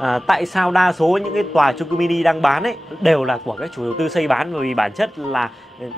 à, tại sao đa số những cái tòa chung cư mini đang bán ấy đều là của các chủ đầu tư xây bán? Vì bản chất là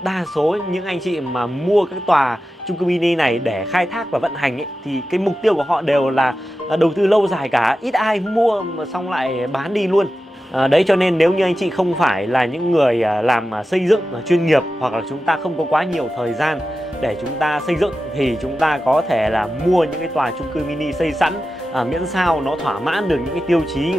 đa số những anh chị mà mua các tòa chung cư mini này để khai thác và vận hành ấy, thì cái mục tiêu của họ đều là đầu tư lâu dài cả. Ít ai mua mà xong lại bán đi luôn. À, đấy cho nên nếu như anh chị không phải là những người à, làm à, xây dựng à, chuyên nghiệp hoặc là chúng ta không có quá nhiều thời gian để chúng ta xây dựng thì chúng ta có thể là mua những cái tòa chung cư mini xây sẵn à, miễn sao nó thỏa mãn được những cái tiêu chí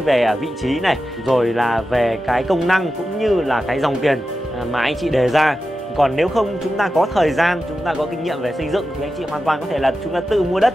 về à, vị trí này rồi là về cái công năng cũng như là cái dòng tiền à, mà anh chị đề ra. Còn nếu không chúng ta có thời gian chúng ta có kinh nghiệm về xây dựng thì anh chị hoàn toàn có thể là chúng ta tự mua đất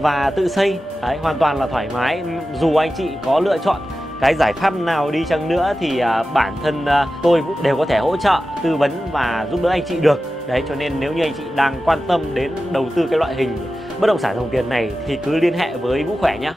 và tự xây. Đấy hoàn toàn là thoải mái. Dù anh chị có lựa chọn cái giải pháp nào đi chăng nữa thì à, bản thân à, tôi cũng đều có thể hỗ trợ, tư vấn và giúp đỡ anh chị được. Đấy, cho nên nếu như anh chị đang quan tâm đến đầu tư cái loại hình bất động sản dòng tiền này thì cứ liên hệ với Vũ Khỏe nhé